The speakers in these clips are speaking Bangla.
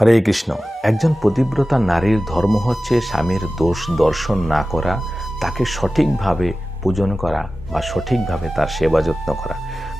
হরে কৃষ্ণ। একজন পতিব্রতা নারীর ধর্ম হচ্ছে স্বামীর দোষ দর্শন না করা, তাকে সঠিকভাবে পূজন করা বা সঠিকভাবে তার সেবা যত্ন করা।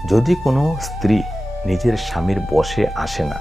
যদি কোনো স্ত্রী নিজের স্বামীর বসে আসে না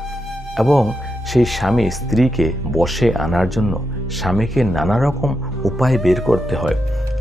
এবং সেই স্বামী স্ত্রীকে বসে আনার জন্য স্বামীকে নানা রকম উপায় বের করতে হয়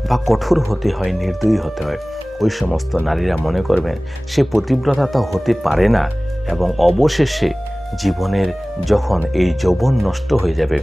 বা কঠোর হতে হয়, নির্দয়ী হতে হয়, ওই সমস্ত নারীরা মনে করবেন, সে পতিব্রতা তা হতে পারে না এবং অবশেষে জীবনের যখন এই যৌবন নষ্ট হয়ে যাবে,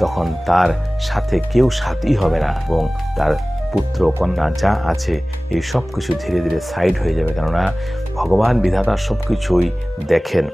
তখন তার সাথে কেউ সাথী হবে না এবং তার পুত্র, কন্যা যা আছে, এই সব কিছু ধীরে ধীরে সাইড হয়ে যাবে। কেননা ভগবান, বিধাতা সব কিছুই দেখেন।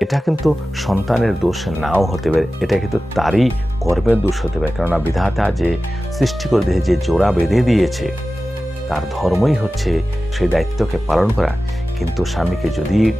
এটা কিন্তু সন্তানের দোষ নাও হতে পারে, এটা কিন্তু তারই কর্মের দোষ হতে পারে। কেননা বিধাতা যে সৃষ্টি করে দিয়েছে, যে জোড়া বেঁধে দিয়েছে, তার ধর্মই হচ্ছে সেই দায়িত্বকে পালন করা। কিন্তু স্বামীকে যদি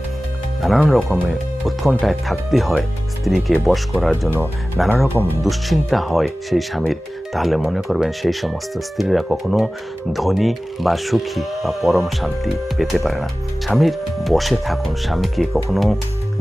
নানান রকমের উৎকণ্ঠায় থাকতে হয় স্ত্রীকে বশ করার জন্য নানা রকম দুশ্চিন্তা হয় সেই স্বামীর। তাহলে মনে করবেন সেই সমস্ত স্ত্রীরা কখনো ধনী বা সুখী বা পরম শান্তি পেতে পারে না। স্বামীর বসে থাকুন, স্বামীকে কখনো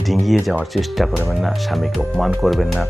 ডিঙিয়ে যাওয়ার চেষ্টা করবেন না, স্বামীকে অপমান করবেন না।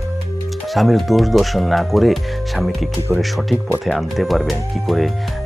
স্বামীর দোষ দর্শন না করে স্বামীকে কি করে সঠিক পথে আনতে পারবেন, কি করে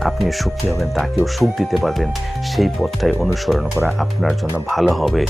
আপনি সুখী হবেন, তাকেও সুখ দিতে পারবেন, সেই পথটাই অনুসরণ করা আপনার জন্য ভালো হবে,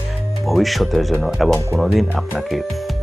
ভবিষ্যতের জন্য, এবং কোনোদিন আপনাকে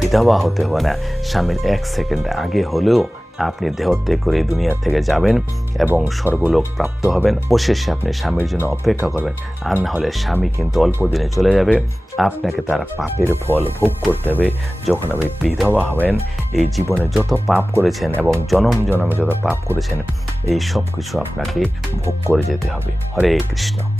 বিধবা হতে হবে না। স্বামীর এক সেকেন্ড আগে হলেও আপনি দেহত্যাগ করে দুনিয়া থেকে যাবেন এবং স্বর্গলোক প্রাপ্ত হবেন। অশেষে আপনি স্বামীর জন্য অপেক্ষা করবেন। আর না হলে স্বামী কিন্তু অল্প দিনে চলে যাবে। আপনাকে তার পাপের ফল ভোগ করতে হবে। যখন আপনি বিধবা হবেন, এই জীবনে যত পাপ করেছেন এবং জনম জনমে যত পাপ করেছেন, এই সব কিছু আপনাকে ভোগ করে যেতে হবে। হরে কৃষ্ণ।